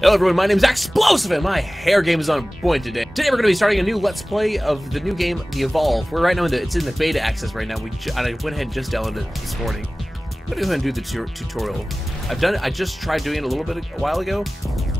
Hello everyone, my name is Axeplosive and my hair game is on point today. Today we're going to be starting a new Let's Play of the new game, The Evolve. We're right now in the, it's in the beta access right now. We I went ahead and just downloaded it this morning. I'm going to go ahead and do the tutorial. I've done it, I just tried doing it a little bit a while ago.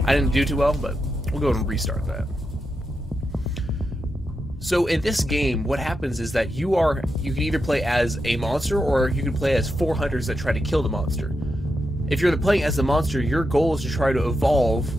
I didn't do too well, but we'll go ahead and restart that. So in this game, what happens is that you are, you can either play as a monster or you can play as four hunters that try to kill the monster. If you're playing as the monster, your goal is to try to evolve,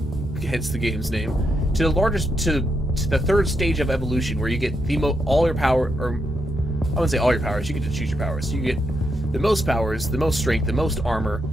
hence the game's name, to the largest, to, to the third stage of evolution, where you get the mo all your power, or I wouldn't say all your powers. You get to choose your powers. You get the most powers, the most strength, the most armor,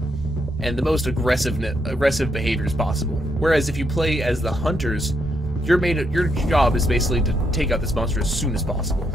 and the most aggressive aggressive behaviors possible. Whereas if you play as the hunters, your main your job is basically to take out this monster as soon as possible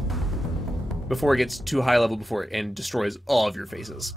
before it gets too high level before it and destroys all of your faces.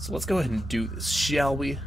So let's go ahead and do this, shall we?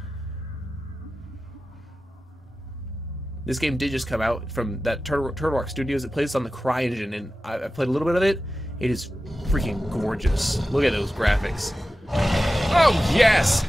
This game did just come out from that Turtle, Turtle Rock Studios. It plays on the CryEngine, and I, I played a little bit of it. It is freaking gorgeous. Look at those graphics. Oh, yes!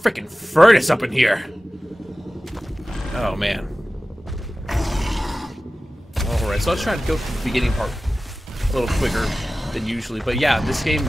Freaking furnace up in here! Oh, man. Alright, so let's try to go through the beginning part a little quicker than usually. But yeah, this game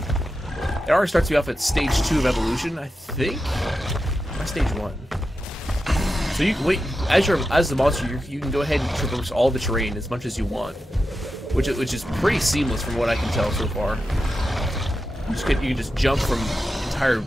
it already starts me off at stage two of evolution, I think. Or stage one. So you can wait as you're as the monster, you, you can go ahead and traverse all the terrain as much as you want, which which is pretty seamless from what I can tell so far. You just you can just jump from entire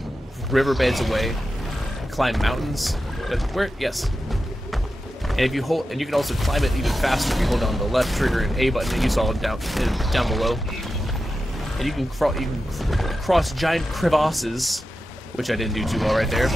riverbeds away, climb mountains. Uh, where yes. And if you hold, and you can also climb it even faster if you hold down the left trigger and A button that you saw down down below and you can, you can cross giant crevasses, which I didn't do too well right there.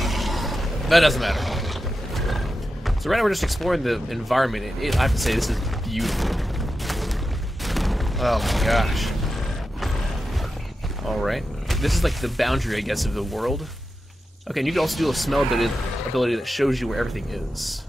That doesn't matter. So right now we're just exploring the environment. It, I have to say, this is beautiful. Oh my gosh. Alright. This is like the boundary, I guess, of the world. Okay, and you can also do a smell ability that shows you where everything is.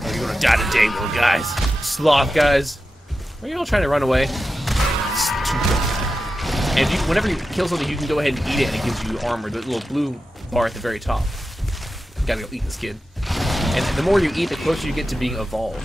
Oh, you're gonna die today, little guys. Sloth guys. Are you all trying to run away? And you, whenever you kill something, you can go ahead and eat it, and it gives you armor. The little blue bar at the very top. Gotta go eat this kid. And the more you eat, the closer you get to being evolved.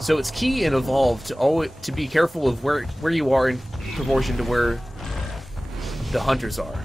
So it's key in evolve to always to be careful of where where you are in proportion to where the hunters are.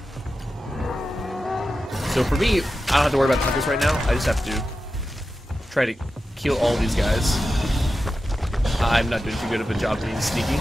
So for me, I don't have to worry about the hunters right now. I just have to try to kill all these guys. I'm not doing too good of a job being sneaky,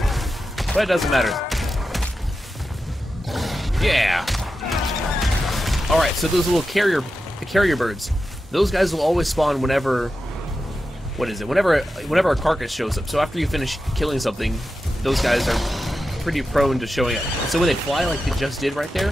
but it doesn't matter. Yeah. All right, so those little carrier the carrier birds, those guys will always spawn whenever what is it? Whenever whenever a carcass shows up. So after you finish killing something, those guys are pretty prone to showing up. So when they fly like they just did right there,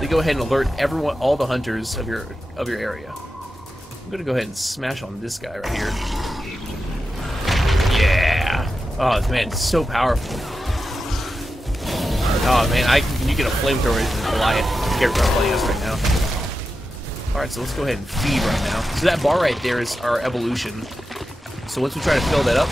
they go ahead and alert everyone all the hunters of your of your area. I'm gonna go ahead and smash on this guy right here. Yeah. Oh man, so powerful. Oh man, I can you get a flamethrower as Goliath character I'm playing as right now. Alright, so let's go ahead and feed right now. So that bar right there is our evolution. So once we try to fill that up,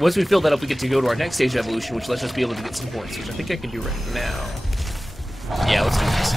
once we fill that up, we get to go to our next stage of evolution, which lets us be able to get some points, which I think I can do right now. Yeah, let's do this.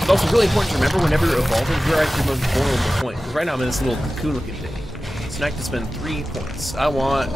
It's also really important to remember whenever you're evolving, you're at your most vulnerable point. Because right now I'm in this little cocoon-looking thing. So now I can spend three points. I want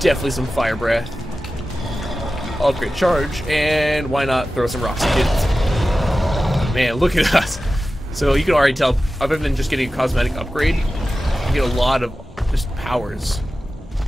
definitely some fire breath upgrade charge, and why not throw some rocks at kids? Man, look at us. So you can already tell, other than just getting a cosmetic upgrade, you get a lot of just powers.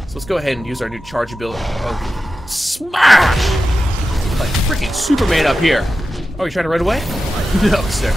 So let's go ahead and use our new charge ability. Oh, smash! Like freaking Superman up here. Oh, you trying to run away? no, sir.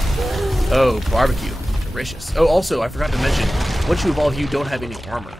Oh, barbecue. Delicious. Oh, also, I forgot to mention, once you evolve, you don't have any armor.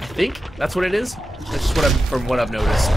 I think that's what it is. That's just what I'm, from what I've noticed.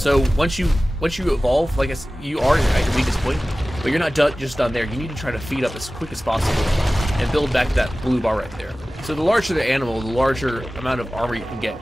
So once you once you evolve, like I said, you are at your weakest point, but you're not done just done there. You need to try to feed up as quick as possible and build back that blue bar right there. So the larger the animal, the larger amount of armor you can get,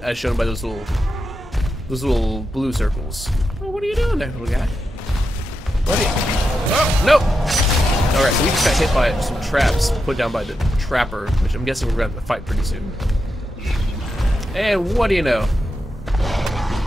as shown by those little those little blue circles. Oh, what are you doing there, little guy? What? Are you... Oh, nope. All right, so we just got hit by some traps put down by the trapper, which I'm guessing we're to have to fight pretty soon. And what do you know?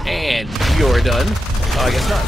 And you're done. Oh, I guess not.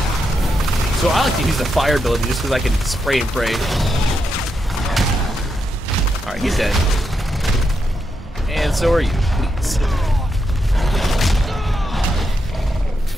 So I like to use the fire ability just because I can spray and pray. Alright, he's dead. And so are you, please.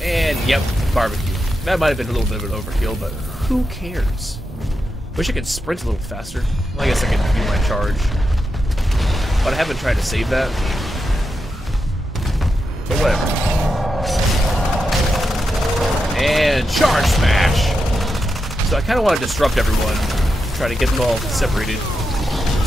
And, yep, barbecue. That might have been a little bit of an overkill, but who cares? Wish I could sprint a little faster. Well, I guess I can do my charge. But I haven't tried to save that. But whatever. And charge smash! So I kind of want to disrupt everyone, try to get them all separated.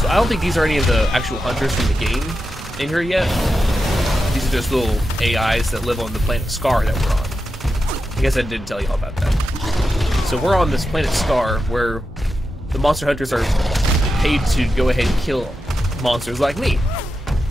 So I don't think these are any of the actual hunters from the game in here yet. These are just little AIs that live on the planet Scar that we're on. I guess I didn't tell you all about that. So we're on this planet Scar where the monster hunters are paid to go ahead and kill monsters like me.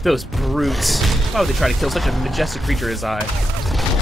Those brutes. Why would they try to kill such a majestic creature as I?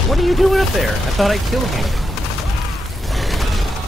What are you doing up there? I thought I killed you.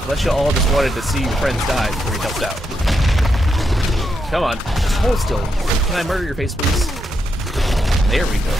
Unless you all just wanted to see friends die before you helped out. Come on, just hold still. Can I murder your face, please? There we go.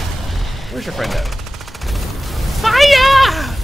Where's your friend at? Fire!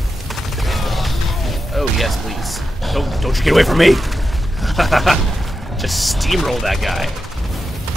Oh, yes, please. Don't, don't you get away from me! just steamroll that guy.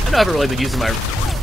I know I haven't really been using my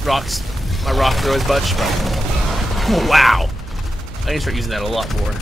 rocks, my rock throw as much, but wow, I need to start using that a lot more.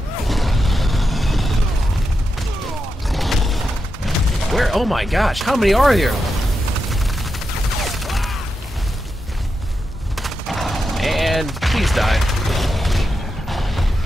Where? Oh my gosh, how many are there? And please die.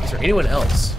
Is there anyone else?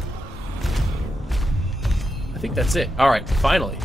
I think that's it. All right, finally.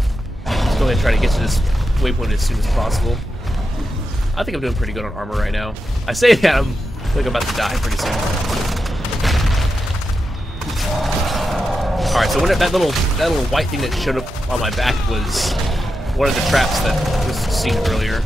Let's go ahead and try to get to this waypoint as soon as possible. I think I'm doing pretty good on armor right now. I say that, I'm like about to die pretty soon. Alright, so when it, that little that little white thing that showed up on my back was one of the traps that was seen earlier.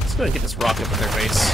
Let's go ahead and get this rocket up in their face.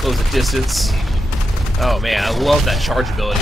Close the distance. Oh man, I love that charge ability.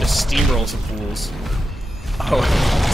Just steamroll some fools. Oh,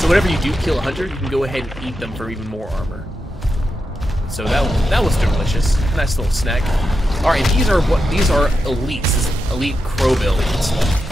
so whenever you do kill a hunter, you can go ahead and eat them for even more armor. So that that was delicious. Nice little snack. All right, these are what these are elites. This is elite Crowbill elites.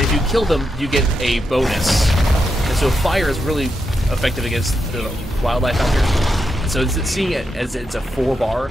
If you kill them, you get a bonus. And so fire is really effective against the wildlife out here. So it's, it's seeing it as it's a four bar.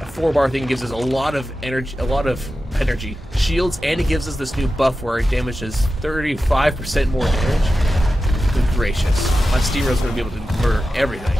A four bar thing gives us a lot of energy, a lot of energy shields, and it gives us this new buff where it damages 35% more damage. Good gracious, my Steamroll's gonna be able to murder everything.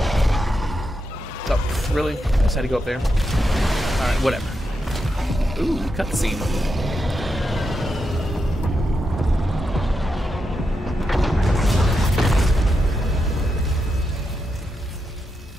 Oh, really? I just had to go up there? Alright, whatever. Ooh, cutscene.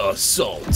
Assault.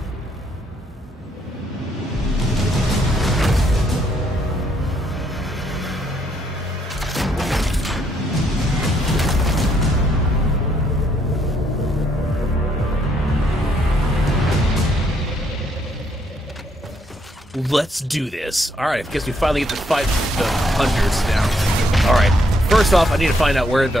Let's do this. Alright, I guess we finally get to fight the hunters now. Alright, first off, I need to find out where the...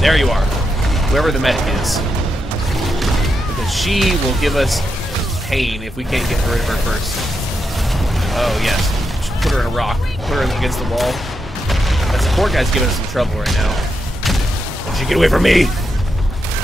There you are. Wherever the medic is. Because she will give us pain if we can't get rid of her first. Oh, yes. Just put her in a rock. Put her against the wall. That support guy's giving us some trouble right now. Don't you get away from me!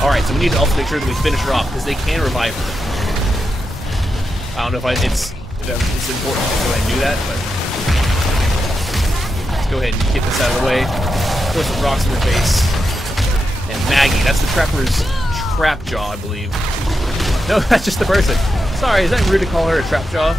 Alright, so we need to also make sure that we finish her off, because they can revive her. I don't know if I... It's it's important ahead and do that, but let's go ahead and get this out of the way. Throw some rocks in her face. Maggie, that's the trapper's trap jaw, I believe. No, that's just the person. Sorry, is that rude to call her a trap jaw?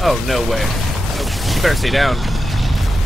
Oh, no way. Oh, she better stay down.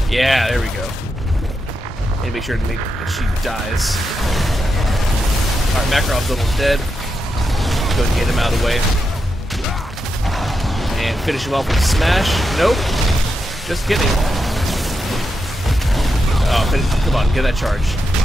Yeah, there we go. And make sure to make that she dies. Alright, Makarov's almost dead. Go and get him out of the way. And finish him off with a smash. Nope. Just kidding. Oh, finish, come on, get that charge.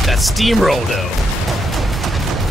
That steamroll, though.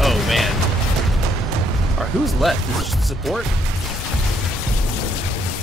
Oh, man. Alright, who's left? Is it support?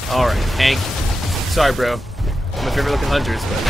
Alright, Hank. Sorry, bro. My favorite looking hunters, but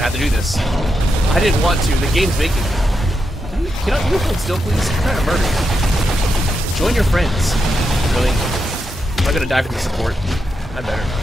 I have to do this. I didn't want to. The game's making me. Can you, can I, you hold still, please? I'm trying to murder you. Join your friends. Really? Am I gonna die for the support? I better not.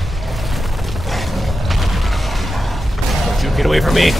Don't you get away from me!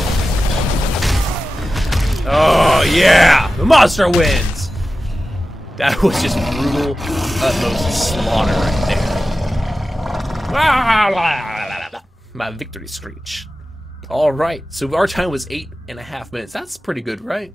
Oh, yeah! The monster wins! That was just brutal, utmost slaughter right there. My victory screech. All right, so our time was eight and a half minutes. That's pretty good, right?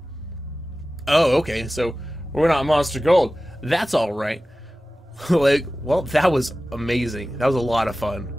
Oh, okay, so we're not Monster Gold. That's all right. like, well, that was amazing. That was a lot of fun.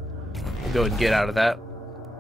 We'll go and get out of that.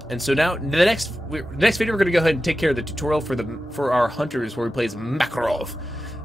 And so now, the next next video, we're gonna go ahead and take care of the tutorial for the for our hunters, where we play as Makarov.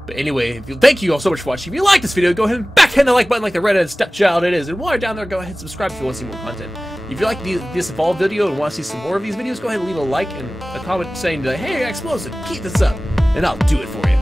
But anyway, you, thank you all so much for watching. If you like this video, go ahead and backhand the like button like the redheaded stepchild it is. And while you're down there, go ahead and subscribe if you want to see more content. If you like the, this Evolve video and want to see some more of these videos, go ahead and leave a like and a comment saying, hey, Axeplosive, keep this up, and I'll do it for you.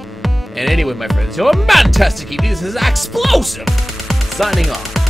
And anyway, my friends, you're fantastic. This is Axeplosive, signing off.